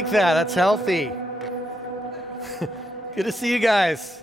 Like that. That's healthy. Good to see you guys.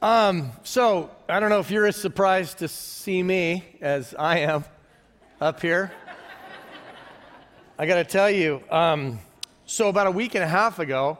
Um, so, I don't know if you're as surprised to see me as I am up here. I got to tell you, um, so about a week and a half ago,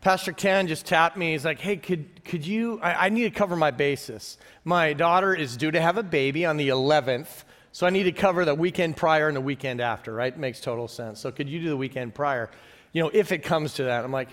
Pastor Ken just tapped me. He's like, hey, could, could you, I, I need to cover my basis. My daughter is due to have a baby on the 11th. So I need to cover the weekend prior and the weekend after, right? Makes total sense. So could you do the weekend prior? You know, if it comes to that, I'm like,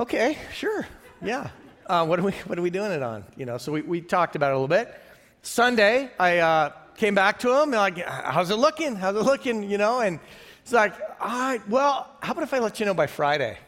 okay, sure, yeah. Uh, what are we What are we doing it on? You know, so we, we talked about it a little bit. Sunday, I uh, came back to him like, how's it looking? How's it looking? You know, and he's like, all right, well, how about if I let you know by Friday?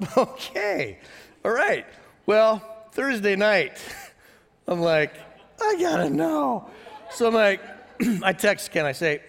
okay, all right. Well, Thursday night, I'm like, I gotta know. So I'm like, I text Ken, I say,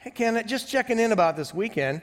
hey, Ken, just checking in about this weekend,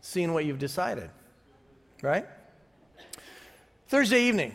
seeing what you've decided, right? Thursday evening.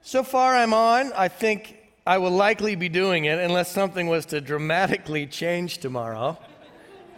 So far, I'm on. I think I will likely be doing it unless something was to dramatically change tomorrow.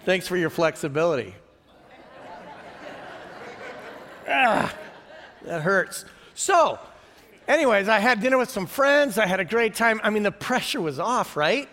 Thanks for your flexibility. ah, that hurts. So, anyways, I had dinner with some friends. I had a great time. I mean, the pressure was off, right?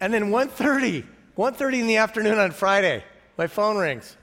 And then 1.30, 1.30 in the afternoon on Friday, my phone rings.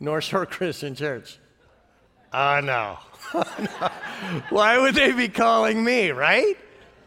North Shore Christian Church. Ah, uh, no. Why would they be calling me, right?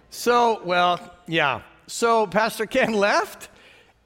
So, well, yeah. So Pastor Ken left,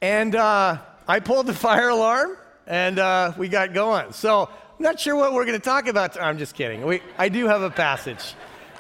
and uh, I pulled the fire alarm, and uh, we got going. So, I'm not sure what we're going to talk about. I'm just kidding. We, I do have a passage.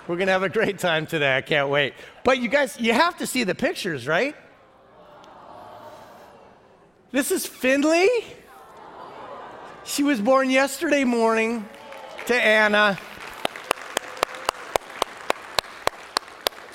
We're going to have a great time today. I can't wait. But you guys, you have to see the pictures, right? This is Finley. She was born yesterday morning to Anna.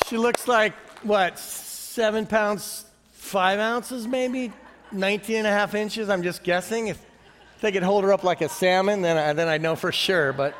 She looks like, what, seven pounds, five ounces maybe? 19 and a half inches, I'm just guessing. If they could hold her up like a salmon, then, I, then I'd know for sure, but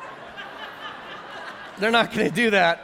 they're not going to do that.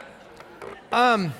Um,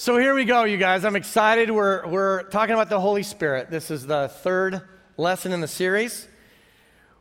so here we go, you guys. I'm excited. We're, we're talking about the Holy Spirit. This is the third lesson in the series.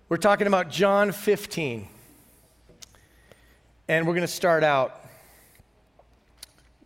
We're talking about John 15. And we're going to start out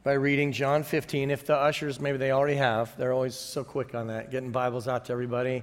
by reading John 15. If the ushers, maybe they already have, they're always so quick on that, getting Bibles out to everybody.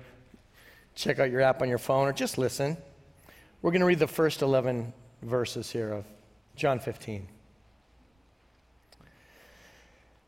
Check out your app on your phone or just listen. We're going to read the first 11 verses here of John 15. It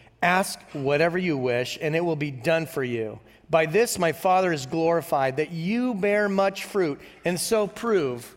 ask whatever you wish, and it will be done for you. By this my Father is glorified, that you bear much fruit, and so prove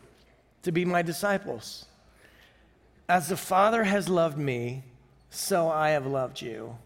to be my disciples. As the Father has loved me, so I have loved you.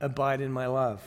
Abide in my love.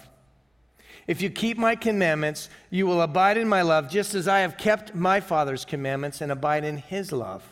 If you keep my commandments, you will abide in my love, just as I have kept my Father's commandments and abide in his love.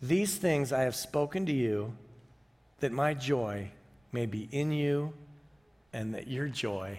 These things I have spoken to you, that my joy may be in you and that your joy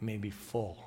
may be full.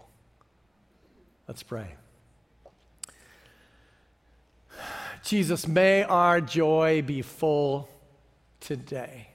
Let's pray. Jesus, may our joy be full today.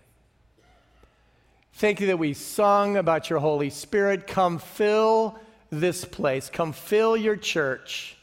Thank you that we sung about your Holy Spirit. Come fill this place, come fill your church.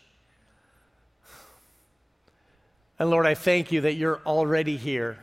And Lord, I thank you that you're already here.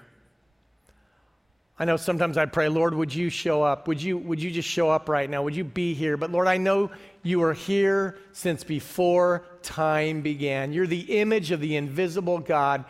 I know sometimes I pray, Lord, would you show up? Would you, would you just show up right now? Would you be here? But Lord, I know you are here since before time began. You're the image of the invisible God.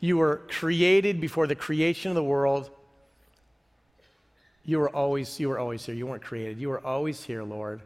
You were created before the creation of the world. You were always, you were always here. You weren't created. You were always here, Lord.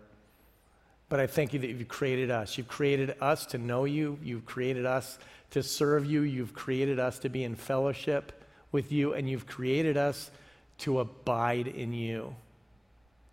But I thank you that you've created us. You've created us to know you. You've created us to serve you. You've created us to be in fellowship with you, and you've created us to abide in you.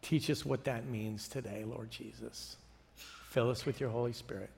Teach us what that means today, Lord Jesus. Fill us with your Holy Spirit.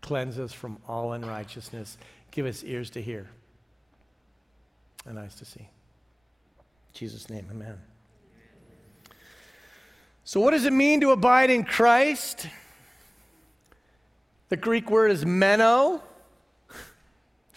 Cleanse us from all unrighteousness. Give us ears to hear and eyes to see. In Jesus' name, amen. So, what does it mean to abide in Christ? The Greek word is meno.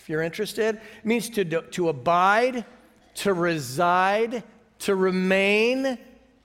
If you're interested, it means to, to abide, to reside, to remain,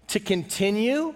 to continue,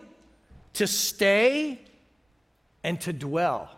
to stay, and to dwell.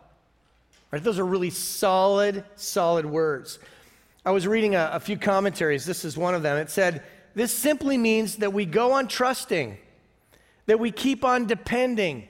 Right? Those are really solid, solid words. I was reading a, a few commentaries. This is one of them. It said, This simply means that we go on trusting that we keep on depending,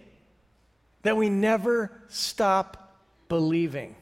that we never stop believing.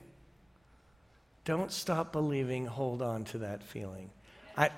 Don't stop believing, hold on to that feeling. I,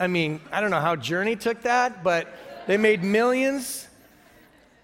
I mean, I don't know how Journey took that, but they made millions.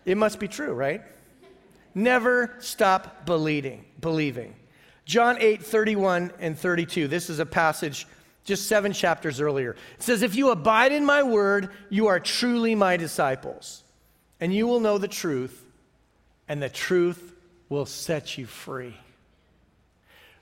It must be true, right? Never stop believing. believing. John 8, 31 and 32. This is a passage just seven chapters earlier. It says, If you abide in my word, you are truly my disciples and you will know the truth, and the truth will set you free.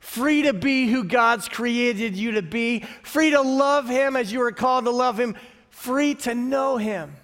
Free to be who God's created you to be, free to love Him as you are called to love Him, free to know Him,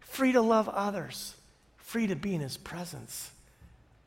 free to love others, free to be in His presence,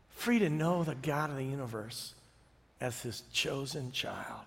free to know the God of the universe as His chosen child.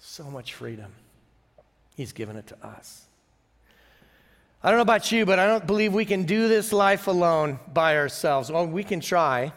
So much freedom. He's given it to us. I don't know about you, but I don't believe we can do this life alone by ourselves. Well, we can try.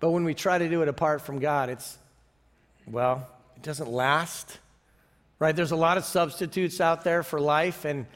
But when we try to do it apart from God, it's, well, it doesn't last. Right? There's a lot of substitutes out there for life. And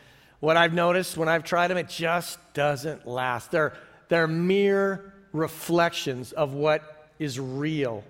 what I've noticed when I've tried them, it just doesn't last. They're, they're mere reflections of what is real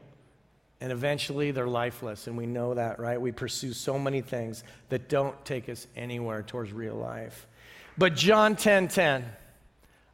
and eventually they're lifeless, and we know that, right? We pursue so many things that don't take us anywhere towards real life. But John 10 10,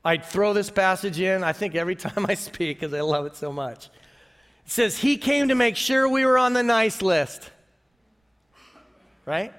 I throw this passage in, I think every time I speak because I love it so much. It says, He came to make sure we were on the nice list. Right?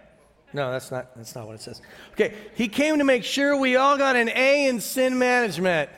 No, that's not, that's not what it says. Okay, He came to make sure we all got an A in sin management.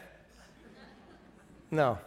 No.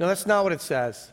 No, that's not what it says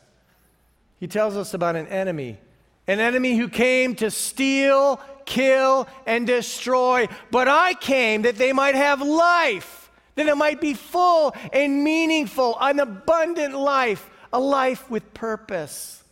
he tells us about an enemy, an enemy who came to steal, kill, and destroy. But I came that they might have life, that it might be full and meaningful, an abundant life, a life with purpose.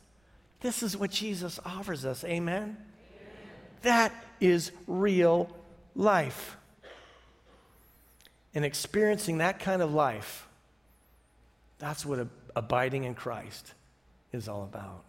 This is what Jesus offers us. Amen? Amen. That is real life. And experiencing that kind of life, that's what abiding in Christ is all about.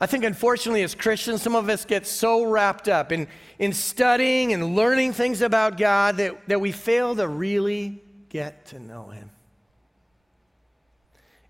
I think, unfortunately, as Christians, some of us get so wrapped up in, in studying and learning things about God that, that we fail to really get to know Him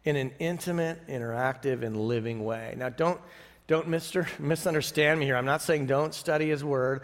in an intimate, interactive, and living way. Now, don't, don't mister, misunderstand me here. I'm not saying don't study His Word.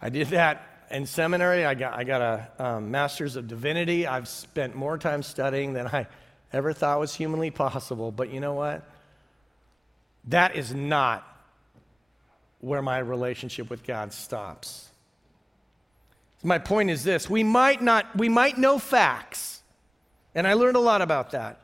I did that in seminary. I got, I got a um, master's of divinity. I've spent more time studying than I ever thought was humanly possible. But you know what? That is not where my relationship with God stops. My point is this we might not, we might know facts, and I learned a lot about that.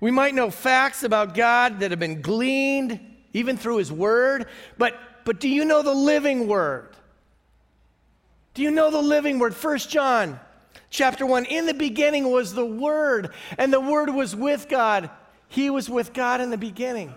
We might know facts about God that have been gleaned even through His Word, but, but do you know the living Word? Do you know the living Word? First John chapter 1 In the beginning was the Word, and the Word was with God. He was with God in the beginning.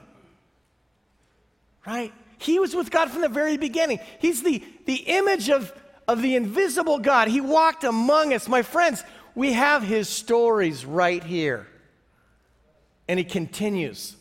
Right? He was with God from the very beginning. He's the, the image of, of the invisible God. He walked among us. My friends, we have his stories right here. And he continues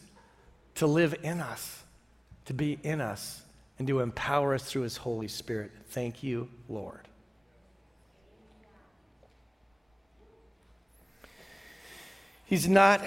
to live in us, to be in us, and to empower us through his Holy Spirit. Thank you, Lord. He's not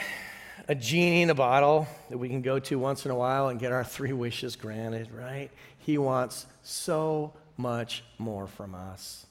a genie in a bottle that we can go to once in a while and get our three wishes granted, right? He wants so much more from us.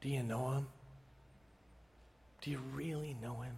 Do you know him? Do you really know him?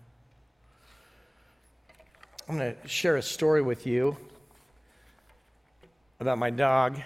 I'm going to share a story with you about my dog.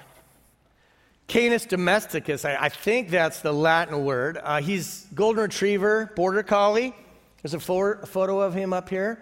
Canis domesticus, I, I think that's the Latin word. Uh, he's golden retriever, border collie. There's a, for, a photo of him up here.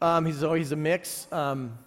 Um, he's always a mix. Um,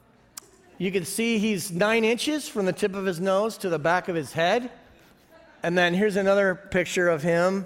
you can see he's nine inches from the tip of his nose to the back of his head. And then here's another picture of him.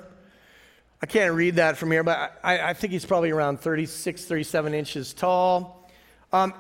I can't read that from here, but I, I think he's probably around 36, 37 inches tall. Um,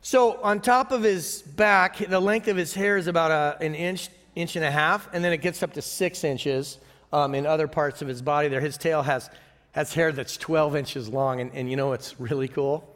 so on top of his back, the length of his hair is about a, an inch, inch and a half, and then it gets up to six inches um, in other parts of his body there. His tail has has hair that's 12 inches long, and, and you know what's really cool?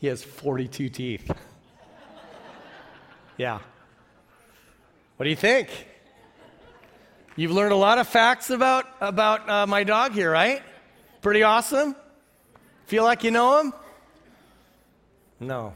He has 42 teeth. yeah. What do you think? You've learned a lot of facts about, about uh, my dog here, right? Pretty awesome? Feel like you know him? No.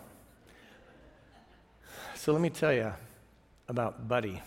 So let me tell you about Buddy.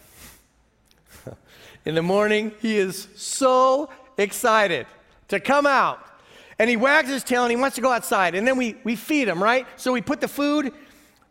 In the morning, he is so excited to come out. And he wags his tail and he wants to go outside. And then we, we feed him, right? So we put the food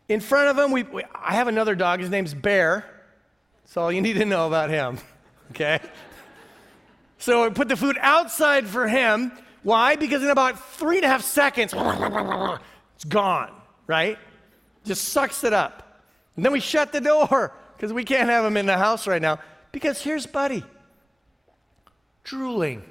in front of him. We, we, I have another dog. His name's Bear. That's all you need to know about him, okay? So we put the food outside for him. Why? Because in about three and a half seconds, it's gone, right? Just sucks it up. And then we shut the door because we can't have him in the house right now. Because here's Buddy drooling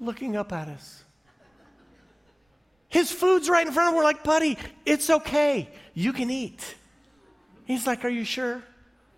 looking up at us. His food's right in front of him. We're like, buddy, it's okay. You can eat. He's like, Are you sure?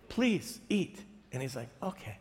Please eat. And he's like, Okay.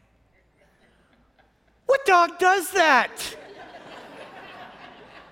What dog does that?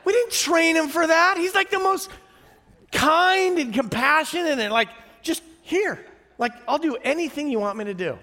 We didn't train him for that. He's like the most kind and compassionate and like, just here. Like, I'll do anything you want me to do.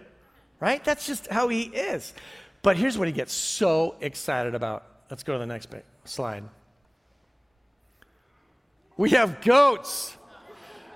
Right? That's just how he is. But here's what he gets so excited about Let's go to the next slide. We have goats.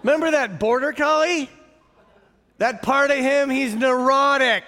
Remember that border collie? That part of him, he's neurotic.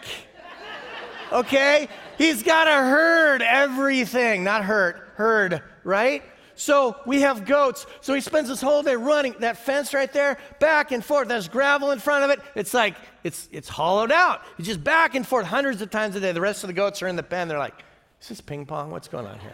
Okay? He's got to herd everything, not hurt, herd, right? So we have goats. So he spends his whole day running that fence right there, back and forth. There's gravel in front of it. It's like it's it's hollowed out. It's just back and forth hundreds of times a day. The rest of the goats are in the pen. They're like, is this ping pong? What's going on here?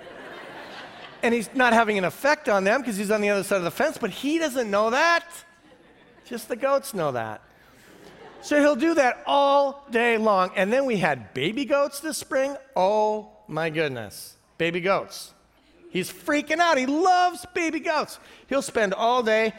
and he's not having an effect on them because he's on the other side of the fence, but he doesn't know that. Just the goats know that. So he'll do that all day long. And then we had baby goats this spring. Oh my goodness. Baby goats. He's freaking out. He loves baby goats. He'll spend all day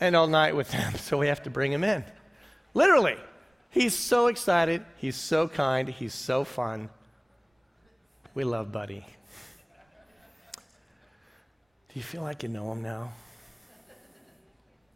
and all night with them. So we have to bring him in. Literally. He's so excited. He's so kind. He's so fun. We love Buddy. Do you feel like you know him now?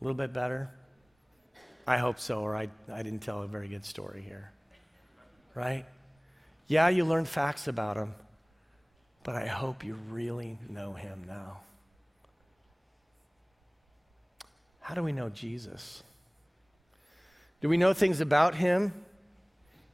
A little bit better? I hope so, or I, I didn't tell a very good story here. Right? Yeah, you learned facts about him, but I hope you really know him now. How do we know Jesus? Do we know things about him?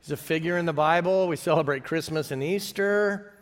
He's a figure in the Bible. We celebrate Christmas and Easter.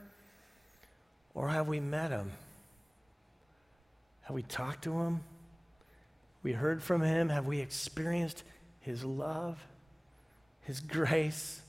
Or have we met him? Have we talked to him? We heard from him? Have we experienced his love, his grace,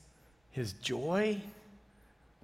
his joy,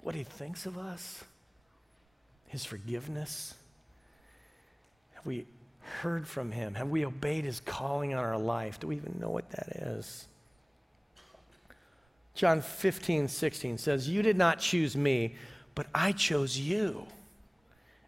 what he thinks of us, his forgiveness? Have we heard from him? Have we obeyed his calling on our life? Do we even know what that is? John 15, 16 says, You did not choose me, but I chose you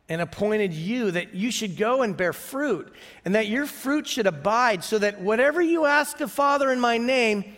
and appointed you that you should go and bear fruit, and that your fruit should abide, so that whatever you ask the Father in my name,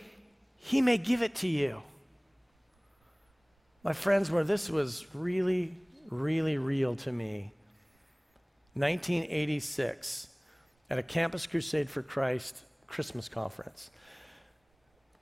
he may give it to you. My friends, where this was really, really real to me, 1986, at a Campus Crusade for Christ Christmas conference.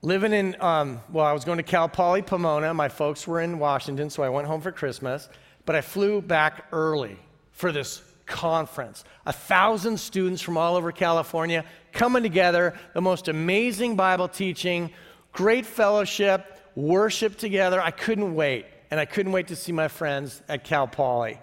Living in, um, well, I was going to Cal Poly Pomona. My folks were in Washington, so I went home for Christmas. But I flew back early for this conference. A thousand students from all over California coming together, the most amazing Bible teaching, great fellowship, worship together. I couldn't wait. And I couldn't wait to see my friends at Cal Poly.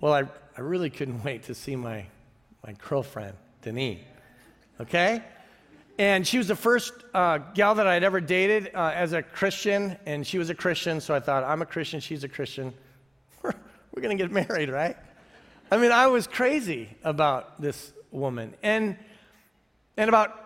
Well, I, I really couldn't wait to see my, my girlfriend, Denise. Okay? And she was the first uh, gal that I'd ever dated uh, as a Christian, and she was a Christian, so I thought, I'm a Christian, she's a Christian. We're going to get married, right? I mean, I was crazy about this woman. And, and about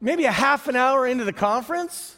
maybe a half an hour into the conference,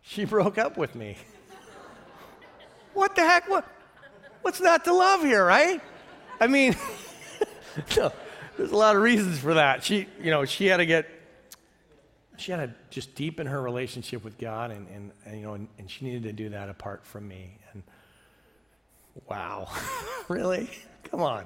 she broke up with me. what the heck? What, what's not to love here, right? I mean, no, there's a lot of reasons for that. She, you know, she had to get, she had to just deepen her relationship with God, and, and, and you know, and, and she needed to do that apart from me. And wow, really? Come on.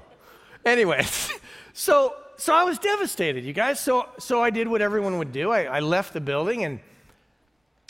Anyways, so so I was devastated, you guys. So so I did what everyone would do. I, I left the building and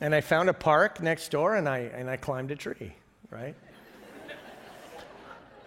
and I found a park next door and I and I climbed a tree, right?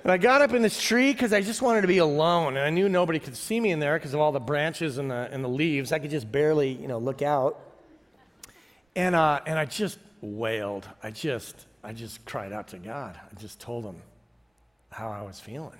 And I got up in this tree because I just wanted to be alone, and I knew nobody could see me in there because of all the branches and the and the leaves. I could just barely, you know, look out. And uh, and I just wailed. I just I just cried out to God. I just told him how I was feeling.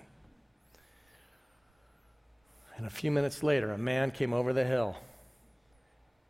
And a few minutes later, a man came over the hill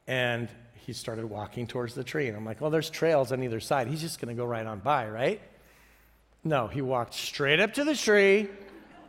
and he started walking towards the tree. And I'm like, well, there's trails on either side. He's just going to go right on by, right? No, he walked straight up to the tree,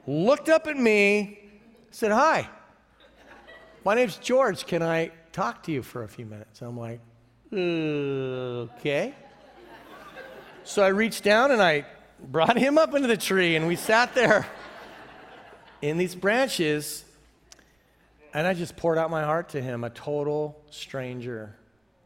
looked up at me, said, Hi, my name's George. Can I talk to you for a few minutes? I'm like, okay. So I reached down and I brought him up into the tree, and we sat there in these branches and I just poured out my heart to him, a total stranger.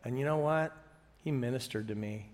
And you know what? He ministered to me.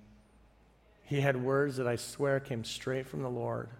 He had words that I swear came straight from the Lord.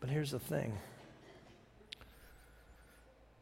But here's the thing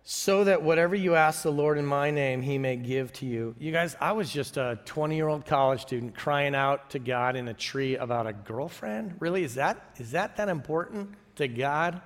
so that whatever you ask the Lord in my name, he may give to you. You guys, I was just a 20 year old college student crying out to God in a tree about a girlfriend. Really? Is that, is that that important to God?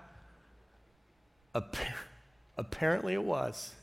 Apparently it was.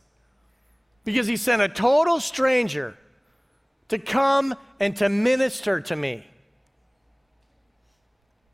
Because he sent a total stranger to come and to minister to me.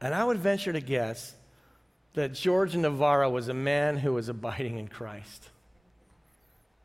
And I would venture to guess that George Navarro was a man who was abiding in Christ.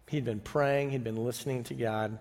He'd been praying, he'd been listening to God,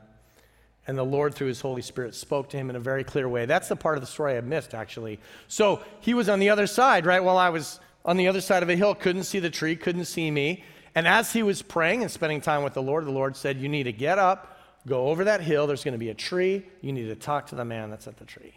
and the Lord, through his Holy Spirit, spoke to him in a very clear way. That's the part of the story I missed, actually. So he was on the other side, right? While I was on the other side of a hill, couldn't see the tree, couldn't see me. And as he was praying and spending time with the Lord, the Lord said, You need to get up, go over that hill. There's going to be a tree. You need to talk to the man that's at the tree.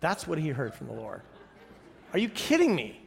That's what he heard from the Lord. Are you kidding me?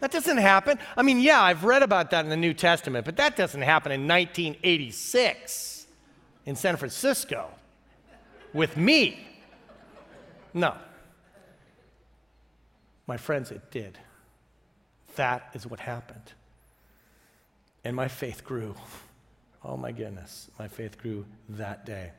That doesn't happen. I mean, yeah, I've read about that in the New Testament, but that doesn't happen in 1986 in San Francisco with me. No. My friends, it did. That is what happened. And my faith grew. Oh my goodness, my faith grew that day.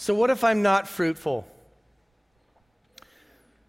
So, what if I'm not fruitful?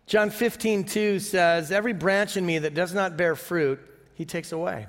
John 15, 2 says, Every branch in me that does not bear fruit, he takes away.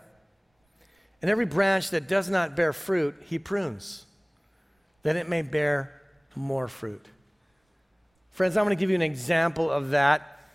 And every branch that does not bear fruit, he prunes, that it may bear more fruit. Friends, I'm going to give you an example of that.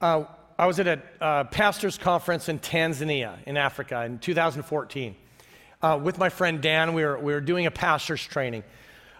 Uh, I was at a uh, pastor's conference in Tanzania, in Africa, in 2014. Uh, with my friend Dan, we were, we were doing a pastor's training.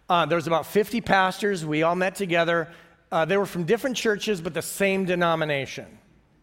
Uh, there was about 50 pastors. We all met together. Uh, they were from different churches, but the same denomination.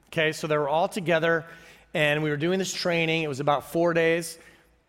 Okay, so they were all together, and we were doing this training. It was about four days.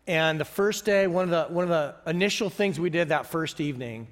And the first day, one of the, one of the initial things we did that first evening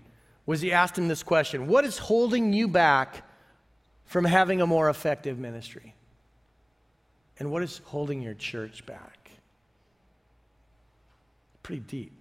was he asked him this question What is holding you back from having a more effective ministry? And what is holding your church back? Pretty deep.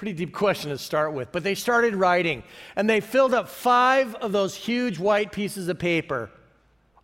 Pretty deep question to start with. But they started writing, and they filled up five of those huge white pieces of paper,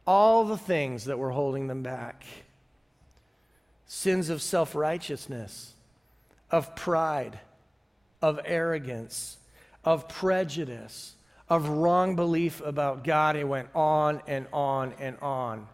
all the things that were holding them back. sins of self righteousness, of pride, of arrogance, of prejudice, of wrong belief about God. It went on and on and on.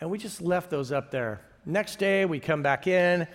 And we just left those up there. Next day, we come back in.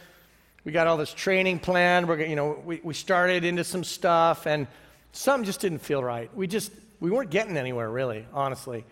We got all this training planned. We're, you know, we, we started into some stuff, and something just didn't feel right. We just, we weren't getting anywhere, really, honestly.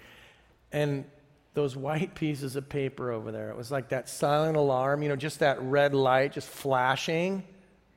And those white pieces of paper over there, it was like that silent alarm, you know, just that red light just flashing,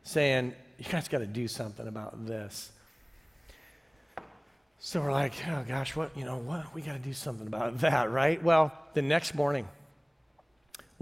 saying, you guys got to do something about this. So we're like, oh gosh, what, you know, what? We got to do something about that, right? Well, the next morning,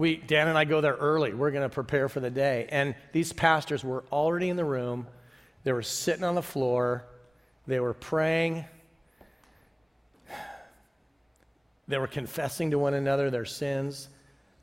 we, Dan and I go there early. We're going to prepare for the day. And these pastors were already in the room. They were sitting on the floor. They were praying. They were confessing to one another their sins.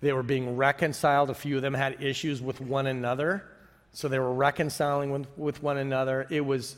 They were being reconciled. A few of them had issues with one another. So they were reconciling with, with one another. It was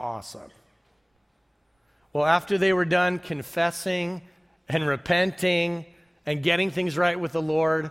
awesome. Well, after they were done confessing and repenting and getting things right with the Lord,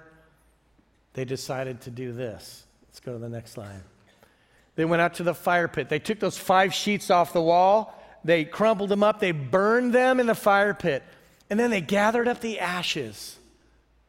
they decided to do this. Let's go to the next slide. They went out to the fire pit. They took those five sheets off the wall, they crumpled them up, they burned them in the fire pit, and then they gathered up the ashes.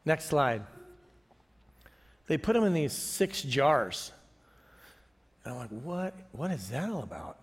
Next slide. They put them in these six jars. And I'm like, what, what is that all about?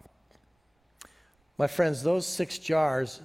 My friends, those six jars,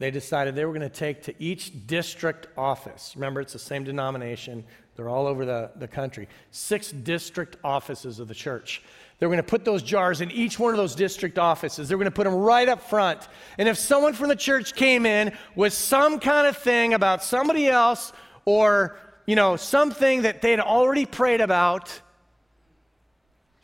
they decided they were going to take to each district office. Remember, it's the same denomination, they're all over the, the country. Six district offices of the church. They were going to put those jars in each one of those district offices. They were going to put them right up front. And if someone from the church came in with some kind of thing about somebody else or, you know, something that they'd already prayed about,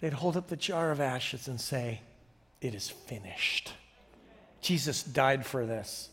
they'd hold up the jar of ashes and say, it is finished. Jesus died for this.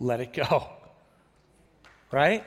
Let it go. Right?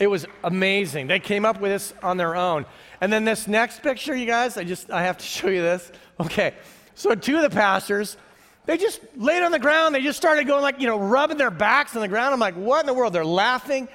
It was amazing. They came up with this on their own. And then this next picture, you guys, I just I have to show you this. Okay. So two of the pastors, they just laid on the ground. They just started going like, you know, rubbing their backs on the ground. I'm like, what in the world? They're laughing.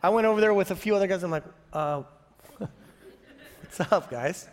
I went over there with a few other guys. I'm like, uh, what's up, guys?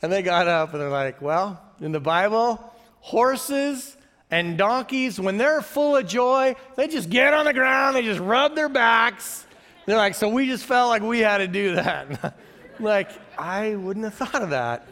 And they got up and they're like, well, in the Bible, horses and donkeys, when they're full of joy, they just get on the ground, they just rub their backs. They're like, so we just felt like we had to do that. like, I wouldn't have thought of that.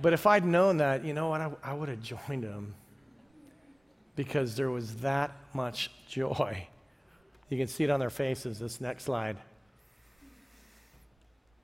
But if I'd known that, you know what, I, I would have joined them because there was that much joy. You can see it on their faces, this next slide.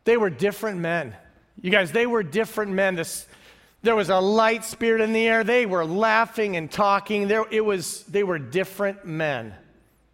They were different men. You guys, they were different men. This, there was a light spirit in the air. They were laughing and talking. There, it was, they were different men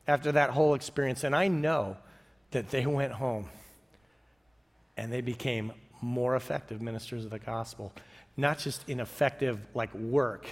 after that whole experience. And I know that they went home and they became more effective ministers of the gospel, not just in effective like work,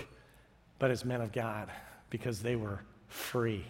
but as men of God, because they were free.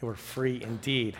They were free indeed.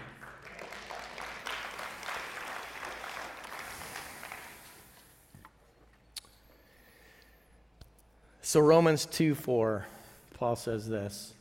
So, Romans 2 4, Paul says this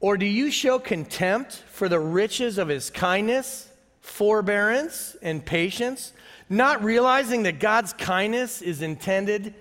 Or do you show contempt for the riches of his kindness, forbearance, and patience, not realizing that God's kindness is intended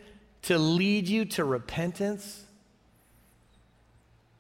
to lead you to repentance?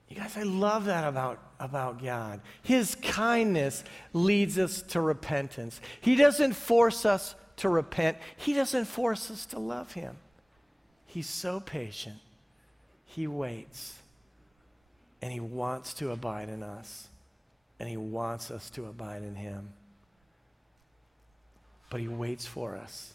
You guys, I love that about, about God. His kindness leads us to repentance. He doesn't force us to repent, He doesn't force us to love Him. He's so patient. He waits. And He wants to abide in us. And He wants us to abide in Him. But He waits for us.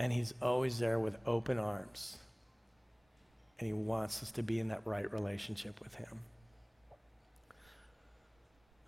And He's always there with open arms. And He wants us to be in that right relationship with Him.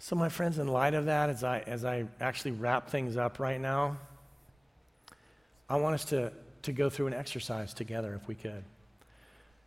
So, my friends, in light of that, as I, as I actually wrap things up right now, I want us to to go through an exercise together if we could.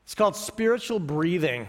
It's called spiritual breathing.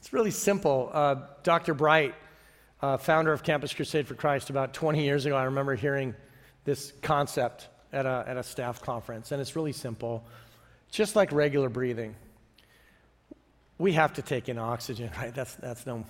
It's really simple. Uh, Dr. Bright, uh, founder of Campus Crusade for Christ, about 20 years ago, I remember hearing this concept at a, at a staff conference, and it's really simple. Just like regular breathing, we have to take in oxygen, right? That's, that's no,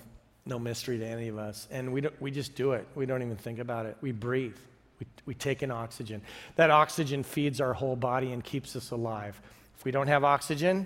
No mystery to any of us. And we, we just do it. We don't even think about it. We breathe. We, we take in oxygen. That oxygen feeds our whole body and keeps us alive. If we don't have oxygen,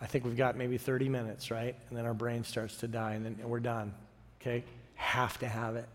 I think we've got maybe 30 minutes, right? And then our brain starts to die and then and we're done. Okay? Have to have it.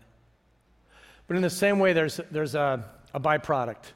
But in the same way, there's, there's a, a byproduct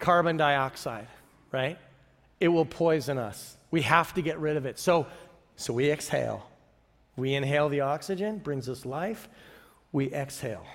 carbon dioxide, right? It will poison us. We have to get rid of it. So, so we exhale. We inhale the oxygen, brings us life. We exhale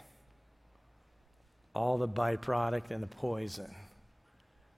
all the byproduct and the poison.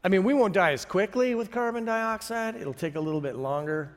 I mean, we won't die as quickly with carbon dioxide. It'll take a little bit longer,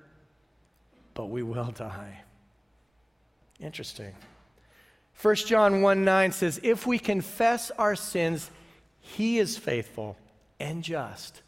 but we will die. Interesting. 1 John 1 9 says, If we confess our sins, he is faithful and just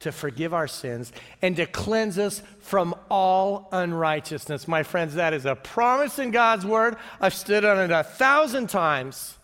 to forgive our sins and to cleanse us from all unrighteousness. My friends, that is a promise in God's word. I've stood on it a thousand times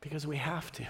because we have to.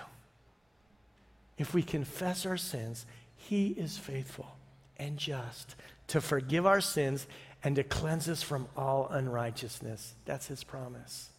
If we confess our sins, He is faithful and just to forgive our sins and to cleanse us from all unrighteousness. That's His promise.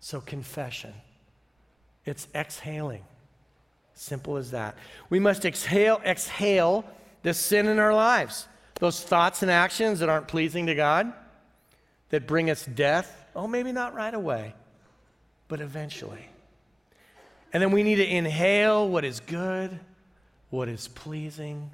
So, confession, it's exhaling. Simple as that. We must exhale, exhale the sin in our lives. Those thoughts and actions that aren't pleasing to God, that bring us death. Oh, maybe not right away, but eventually. And then we need to inhale what is good, what is pleasing,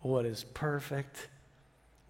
what is perfect.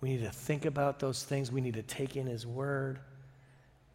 We need to think about those things. We need to take in His Word.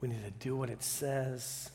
We need to do what it says.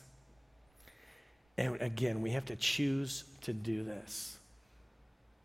And again, we have to choose to do this,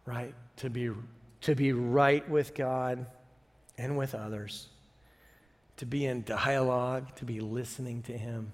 right? To be, to be right with God and with others, to be in dialogue, to be listening to Him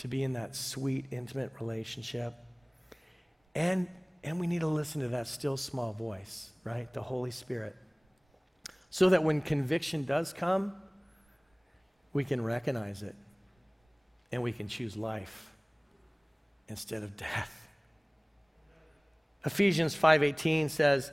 to be in that sweet, intimate relationship. And, and we need to listen to that still small voice, right? The Holy Spirit. So that when conviction does come, we can recognize it and we can choose life instead of death. Ephesians 5:18 says,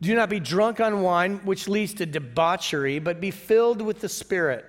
"Do not be drunk on wine, which leads to debauchery, but be filled with the Spirit."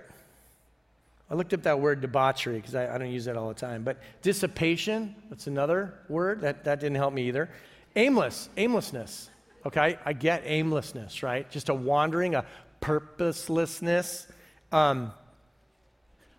I looked up that word debauchery because I, I, don't use that all the time. But dissipation, that's another word. That, that didn't help me either. Aimless, aimlessness. Okay, I get aimlessness, right? Just a wandering, a purposelessness. Um,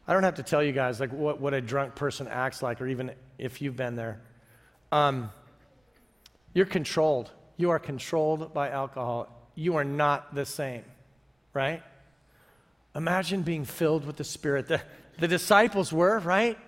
I don't have to tell you guys like what, what a drunk person acts like, or even if you've been there. Um, you're controlled. You are controlled by alcohol. You are not the same, right? Imagine being filled with the Spirit. The, the disciples were, right?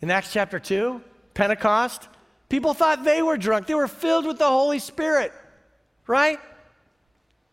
In Acts chapter 2, Pentecost, people thought they were drunk. They were filled with the Holy Spirit, right?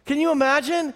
Can you imagine?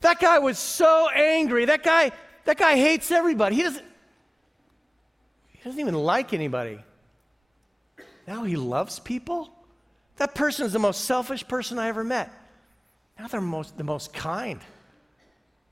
That guy was so angry. That guy, that guy hates everybody. He doesn't, he doesn't even like anybody. Now he loves people. That person is the most selfish person I ever met. Now they're most, the most kind.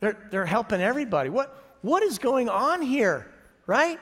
They're, they're helping everybody. What, what is going on here, right?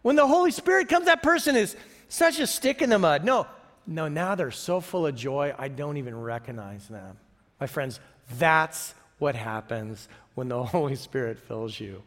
When the Holy Spirit comes, that person is such a stick in the mud. No, no, now they're so full of joy, I don't even recognize them. My friends, that's what happens when the Holy Spirit fills you.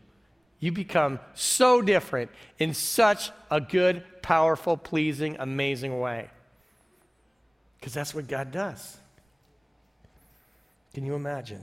You become so different in such a good, powerful, pleasing, amazing way. Because that's what God does. Can you imagine?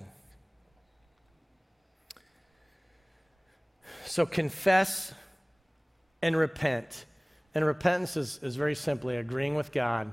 So confess and repent. And repentance is, is very simply agreeing with God.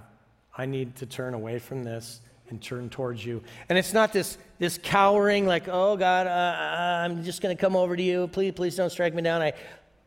I need to turn away from this and turn towards you. And it's not this, this cowering, like, oh, God, uh, uh I'm just going to come over to you. Please, please don't strike me down. I,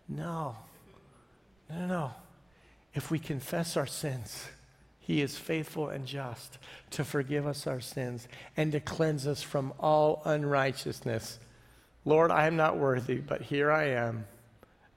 no. No, no, no. If we confess our sins, He is faithful and just to forgive us our sins and to cleanse us from all unrighteousness. Lord, I am not worthy, but here I am.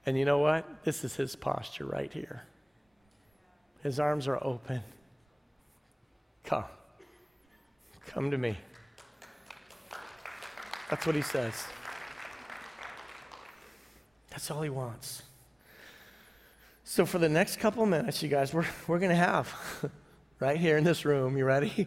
And you know what? This is his posture right here. His arms are open. Come. Come to me. That's what he says. That's all he wants. So, for the next couple minutes, you guys, we're, we're going to have right here in this room, you ready?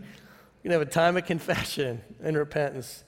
We're going to have a time of confession and repentance.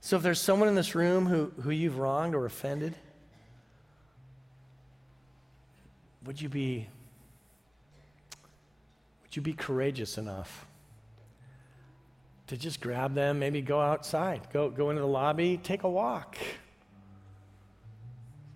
So if there's someone in this room who, who you've wronged or offended, would you be would you be courageous enough to just grab them, maybe go outside, go, go into the lobby, take a walk?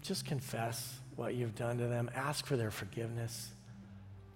Just confess what you've done to them, ask for their forgiveness,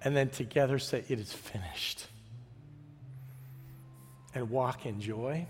and then together say, It is finished. And walk in joy.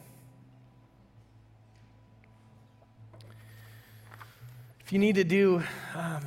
If you need to do um,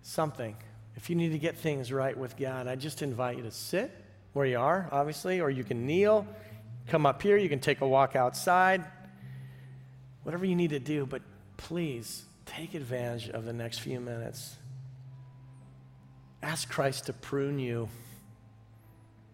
something, if you need to get things right with God, I just invite you to sit where you are, obviously, or you can kneel, come up here, you can take a walk outside, whatever you need to do, but please take advantage of the next few minutes. Ask Christ to prune you,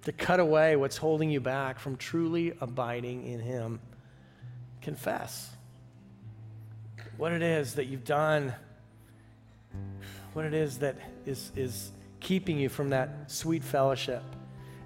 to cut away what's holding you back from truly abiding in Him. Confess what it is that you've done, what it is that is, is keeping you from that sweet fellowship.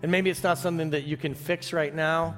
And maybe it's not something that you can fix right now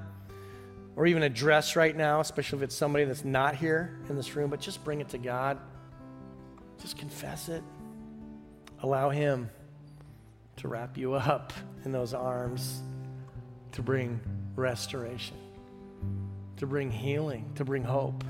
or even address right now, especially if it's somebody that's not here in this room, but just bring it to God. Just confess it. Allow Him to wrap you up in those arms to bring restoration, to bring healing, to bring hope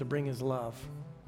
to bring his love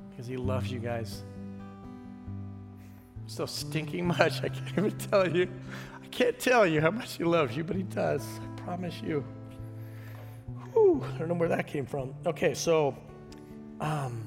because he loves you guys so stinking much. I can't even tell you. I can't tell you how much he loves you, but he does. I promise you. Whew, I don't know where that came from. Okay, so um,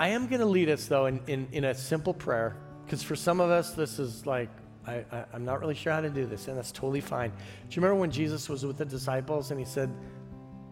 I am going to lead us, though, in, in, in a simple prayer because for some of us, this is like, I, I, I'm not really sure how to do this, and that's totally fine. Do you remember when Jesus was with the disciples and he said,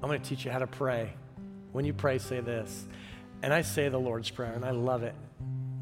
I'm going to teach you how to pray. When you pray, say this. And I say the Lord's Prayer, and I love it.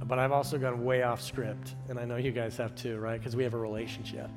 But I've also gone way off script, and I know you guys have too, right? Because we have a relationship,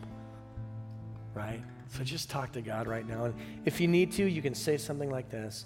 right? So just talk to God right now. And if you need to, you can say something like this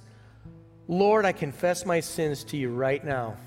Lord, I confess my sins to you right now.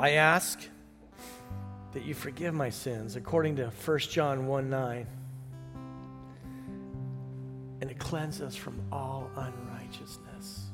I ask that you forgive my sins according to 1 John 1 9 and it cleanses us from all unrighteousness.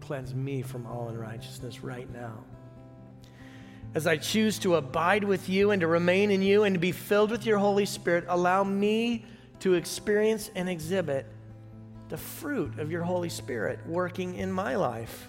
Cleanse me from all unrighteousness right now. As I choose to abide with you and to remain in you and to be filled with your Holy Spirit, allow me to experience and exhibit the fruit of your Holy Spirit working in my life.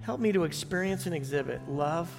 Help me to experience and exhibit love,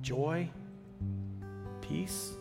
joy, peace,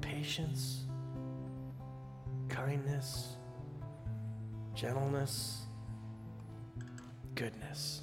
patience kindness, gentleness, goodness,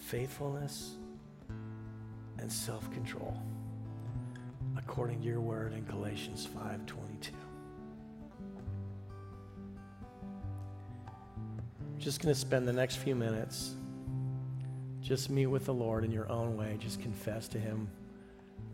faithfulness, and self-control according to your word in Galatians 5:22. Just going to spend the next few minutes just meet with the Lord in your own way. Just confess to him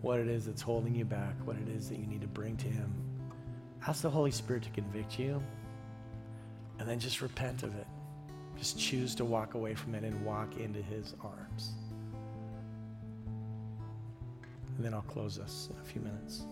what it is that's holding you back, what it is that you need to bring to him. Ask the Holy Spirit to convict you, and then just repent of it. Just choose to walk away from it and walk into His arms. And then I'll close us in a few minutes.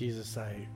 Jesus, I,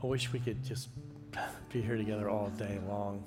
I wish we could just be here together all day long.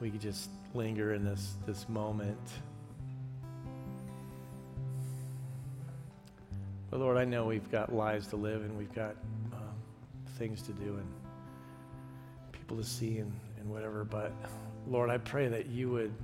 We could just linger in this, this moment. But Lord, I know we've got lives to live and we've got um, things to do and people to see and, and whatever. But Lord, I pray that you would,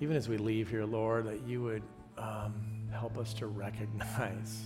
even as we leave here, Lord, that you would um, help us to recognize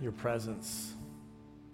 your presence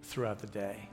throughout the day.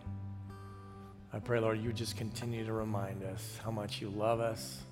I pray, Lord, you just continue to remind us how much you love us,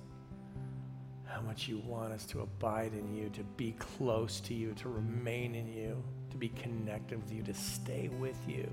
how much you want us to abide in you, to be close to you, to remain in you, to be connected with you, to stay with you.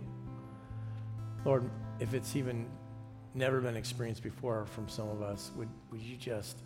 Lord, if it's even never been experienced before from some of us, would, would you just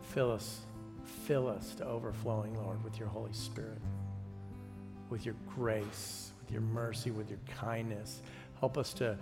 fill us, fill us to overflowing, Lord, with your Holy Spirit, with your grace, with your mercy, with your kindness. Help us to,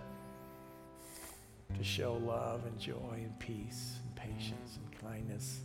to show love and joy and peace and patience and kindness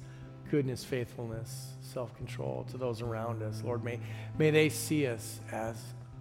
goodness, faithfulness, self control to those around us. Lord, may, may they see us as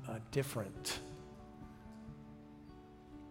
uh, different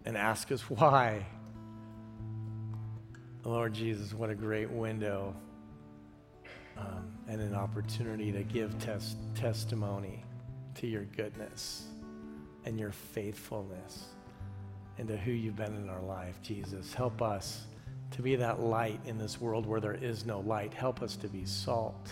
and ask us why. Lord Jesus, what a great window um, and an opportunity to give tes- testimony to your goodness and your faithfulness and to who you've been in our life, Jesus. Help us to be that light in this world where there is no light. Help us to be salt,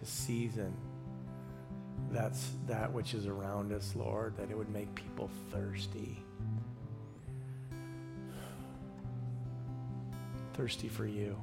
to season that's that which is around us, Lord, that it would make people thirsty. Thirsty for you.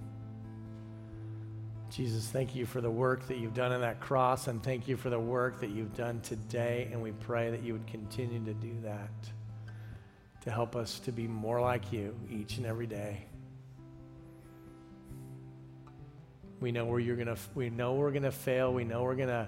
Jesus, thank you for the work that you've done on that cross, and thank you for the work that you've done today. And we pray that you would continue to do that to help us to be more like you each and every day. We know where you're gonna. We know we're gonna fail. We know we're gonna,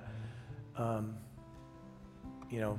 um, you know,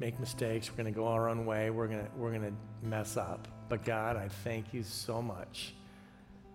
make mistakes. We're gonna go our own way. We're gonna we're gonna mess up. But God, I thank you so much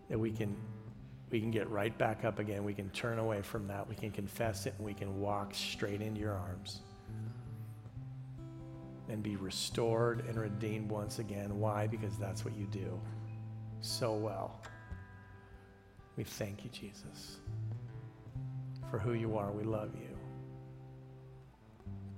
that we can we can get right back up again. We can turn away from that. We can confess it, and we can walk straight into your arms and be restored and redeemed once again. Why? Because that's what you do so well. We thank you, Jesus, for who you are. We love you.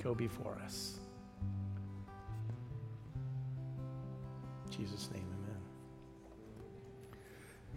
Go before us. In Jesus' name.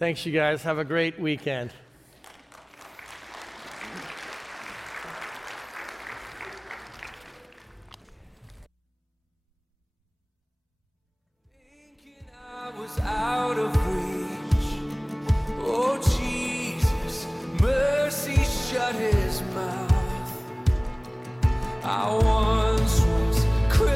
Thanks, you guys. Have a great weekend.